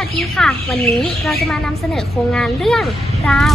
วัสดีค่ะ วันนี้เราจะมานำเสนอโครงงานเรื่องราว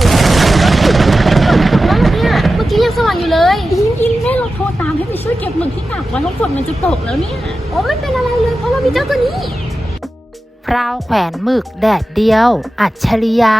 ว่าเนี่ยเมื่อกี้ยังสว่างอยู่เลยอินอินแม่เราโทรตามให้ไปช่วยเก็บหมึกที่ตากไว้เพราะฝนมันจะตกแล้วเนี่ยโอ้ไม่เป็นอะไรเลยเพราะเรามีเจ้าตัวนี้พราวแขวนหมึกแดดเดียว อัจฉริยะ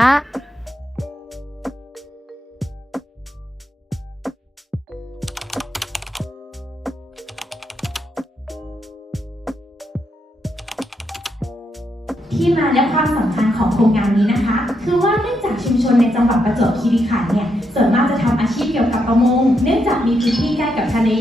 ที่มาและความสำคัญของโครงงานนี้นะคะ คือว่าเนื่องจากชุมชนในจังหวัดประจวบคีรีขันธ์เนี่ยส่วนมากจะทำอาชีพเกี่ยวกับประมง เนื่องจากมีพื้นที่ใกล้กับทะเล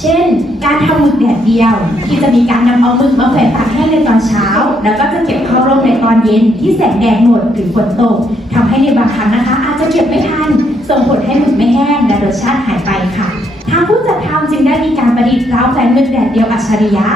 เช่น การทำหมึกแดดเดียว ที่จะมีการนำเอาหมึกมาแขวนตากแห้งในตอนเช้า แล้วก็จะเก็บเข้าร่มในตอนเย็นที่แสงแดดหมดหรือฝนตกทำให้ในบางครั้งนะคะ อาจจะเก็บไม่ทัน ส่งผลให้หมึกไม่แห้งและรสชาติหายไปค่ะ ทางผู้จัดทำจึงได้มีการประดิษฐ์ราวแขวนหมึกแดดเดียวอัจฉริยะ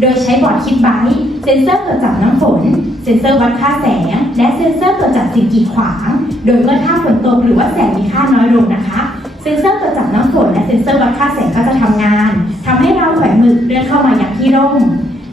โดยใช้บอร์ดคิดไบต์เซ็นเซอร์ตรวจจับน้ำฝน เซ็นเซอร์วัดค่าแสง และเซ็นเซอร์ตรวจจับสิ่งกีดขวาง โดยเมื่อถ้าฝนตกหรือว่าแสงมีค่าน้อยลงนะคะ เซ็นเซอร์ตรวจจับน้ำฝนและเซ็นเซอร์วัดค่าแสงก็จะทำงานทำให้เราแขวนหมึกเลื่อนเข้ามาอย่างที่ร่ม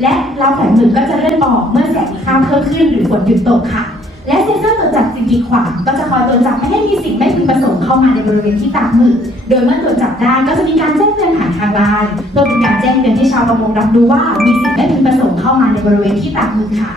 และเราแขวนหมึกก็จะเลื่อนออกเมื่อแสงมีค่าเพิ่มขึ้นหรือฝนหยุดตกค่ะ และเซ็นเซอร์ิ่งกีดขวางก็จะคอยตรวจจับไม่ให้มีสิ่งไม่พึงประสงค์เข้ามาในบริเวณที่ตากหมึกโดยเมื่อตรวจจับได้ก็จะมีการแจ้งเตือนผ่านทางไลน์เพื่อเป็นการแจ้งเตือนให้ชาวประมงรับรู้ว่ามีสิ่งไม่พึงประสงค์เข้ามาในบริเวณที่ตากหมึกค่ะ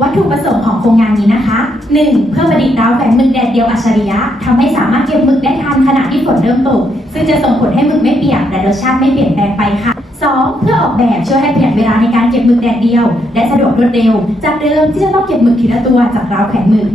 วัตถุประสงค์ของโครงงานนี้นะคะ 1. เพื่อประดิษฐ์ดาวแขวนหมึกแดดเดียวอัจฉริยะทำให้สามารถเก็บหมึกได้ทันขณะที่ฝนเริ่มตก ซึ่งจะส่งผลให้หมึกไม่เปียกและรสชาติไม่เปลี่ยนแปลงไปค่ะ 2. เพื่อออกแบบช่วยให้ประหยัดเวลาในการเก็บหมึกแดดเดียว และสะดวกรวดเร็ว จากเดิมที่จะต้องเก็บหมึกทีละตัวจากราวแขวนหมึก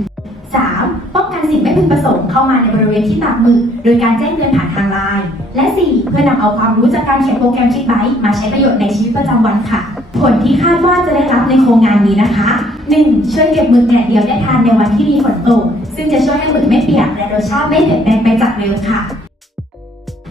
3. ป้องกันสิ่งไม่พึงประสงค์เข้ามาในบริเวณที่ตากหมึกโดยการแจ้งเตือนผ่านทางไลน์ และ 4. เพื่อนำเอาความรู้จากการเขียนโปรแกรมคิดไบต์มาใช้ประโยชน์ในชีวิตประจำวันค่ะ ผลที่คาดว่าจะได้รับในโครงงานนี้นะคะ 1. ช่วยเก็บหมึกแดดเดียวได้ทันในวันที่มีฝนตก ซึ่งจะช่วยให้หมึกไม่เปียกและรสชาติไม่เปลี่ยนแปลงไปจากเดิมค่ะ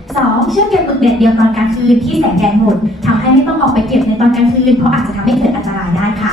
2. ช่วยเก็บหมึกแดดเดียวตอนกลางคืนที่แสงแดดหมดทำให้ไม่ต้องออกไปเก็บในตอนกลางคืนเพราะอาจจะทำให้เกิดอันตรายได้ค่ะ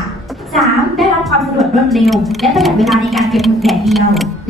3. ได้รับความสะดวกรวดเร็ว และประหยัดเวลาในการเก็บหมึกแดด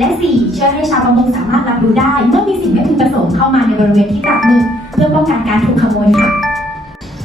และ 4. ช่วยให้ชาวประมงสามารถรับรู้ได้ เมื่อมีสิ่งไม่พึงประสงค์เข้ามาในบริเวณที่ตากหมึกเพื่อป้องกันการถูกขโมยค่ะ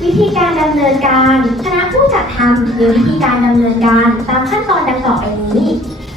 วิธีการดำเนินการคณะผู้จัดทำมีวิธีการดำเนินการตามขั้นตอนดังต่อไปนี้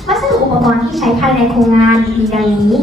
วัสดุอุปกรณ์ที่ใช้ภายในโครงงานมีดังนี้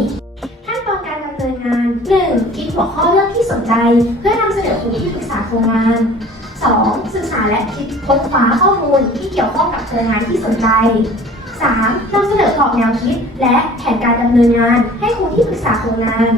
ขั้นตอนการดำเนินงาน 1. คิดหัวข้อเรื่องที่สนใจ เพื่อนำเสนอครูที่ปรึกษาโครงงาน 2. ศึกษาและคิดค้นคว้าข้อมูลที่เกี่ยวข้องกับโครงงานที่สนใจ 3. นำเสนอกรอบแนวคิด และแผนการดำเนินงาน ให้ครูที่ปรึกษาโครงงาน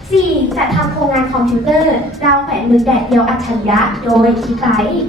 4. จัดทำโครงงานคอมพิวเตอร์ดาวแขวนมือแดดเดียวอัจฉริยะโดยคิดไบต์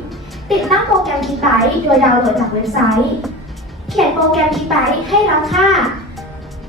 ติดตั้งโปรแกรมคิดไบต์โดยดาวน์โหลดจากเว็บไซต์ เขียนโปรแกรมคิดไบต์ให้รับค่า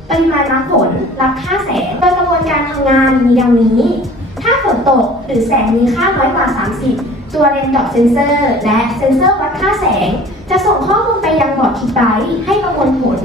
ปริมาณน้ำฝนรับค่าแสงโดยกระบวนการทำงานมีดังนี้ ถ้าฝนตกหรือแสงมีค่าน้อยกว่า 30 ตัวเรนดอปเซนเซอร์ และเซนเซอร์วัดค่าแสง จะส่งข้อมูลไปยังบอร์ดคิดไบต์ให้ประมวลผล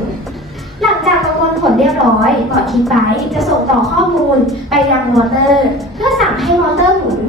หลังจากประมวลผลเรียบร้อยบอร์ดคิดไบต์จะส่งต่อข้อมูลไปยังมอเตอร์ เพื่อสั่งให้มอเตอร์หมุน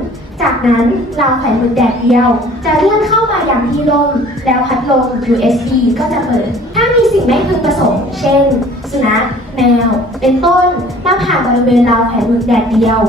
จากนั้นเราแขวนมือแดดเดียว จะเลื่อนเข้ามายังที่ลม แล้วพัดลม USB ก็จะเปิด ถ้ามีสิ่งไม่พึงประสงค์ เช่น สุนัขแมว เป็นต้น มาผ่านบริเวณราวแขวนมือแดดเดียว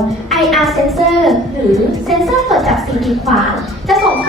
IR sensor หรือเซนเซอร์ตรวจจับสิ่งกีดขวาง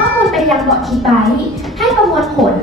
ข้อมูลไปยังบอร์ดคิดไบต์ให้ประมวลผล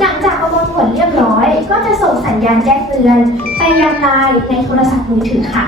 หลังจากประมวลผลเรียบร้อย ก็จะส่งสัญญาณแจ้งเตือน ไปยังไลน์ในโทรศัพท์มือถือค่ะ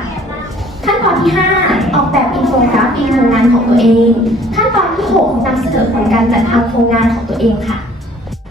ขั้นตอนที่ 5 ออกแบบอินโฟกราฟิกโครงงานของตัวเอง ขั้นตอนที่ 6นำเสนอผลการจัดทำโครงงานของตัวเองค่ะ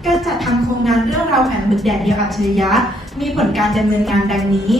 การจัดทำโครงงานเรื่องราวแผนหมึกแดดเดียวอัจฉริยะ มีผลการดำเนินงานดังนี้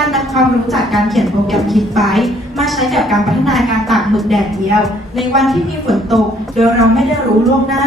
การนำความรู้จากการเขียนโปรแกรมคิดไบต์มาใช้กับการพัฒนาการตากหมึกแดดเดียว ในวันที่มีฝนตก โดยเราไม่ได้รู้ล่วงหน้า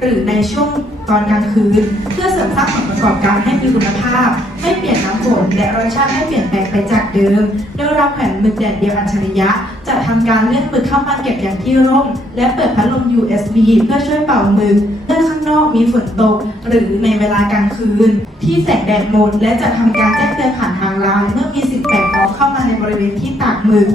หรือในช่วงตอนกลางคืน เพื่อเสริมสร้างผลประกอบการให้มีคุณภาพ ให้เปลี่ยนน้ำฝนและรสชาติให้เปลี่ยนแปลงไปจากเดิม โดยเราแผนหมึกแดดเดียวอัจฉริยะ จะทำการเลื่อนหมึกเข้ามาเก็บอย่างที่ร่ม และเปิดพัดลม USB เพื่อช่วยเป่าหมึกเมื่อ นอกมีฝนตก หรือในเวลากลางคืน ที่แสงแดดหมดและจะทำการแจ้งเตือนผ่านทางไลน์เมื่อมีสิ่งแปลก เข้ามาในบริเวณที่ตากหมึก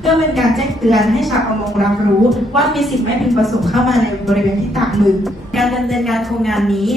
เพื่อเป็นการแจ้งเตือนให้ชาวประมงรับรู้ ว่ามีสิ่งไม่พึงประสงค์เข้ามาในบริเวณที่ตากหมึกการดำเนินงานโครงงานนี้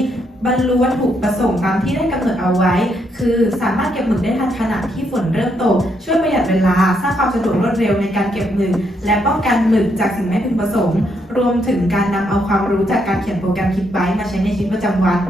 บรรลุวัตถุประสงค์ตามที่ได้กำหนดเอาไว้ คือสามารถเก็บหมึกได้ทันขณะที่ฝนเริ่มตก ช่วยประหยัดเวลาสร้างความสะดวกรวดเร็วในการเก็บหมึกและป้องกันหมึกจากสิ่งไม่พึงประสงค์ รวมถึงการนำเอาความรู้จากการเขียนโปรแกรมคิดไบต์มาใช้ในชีวิตประจำวัน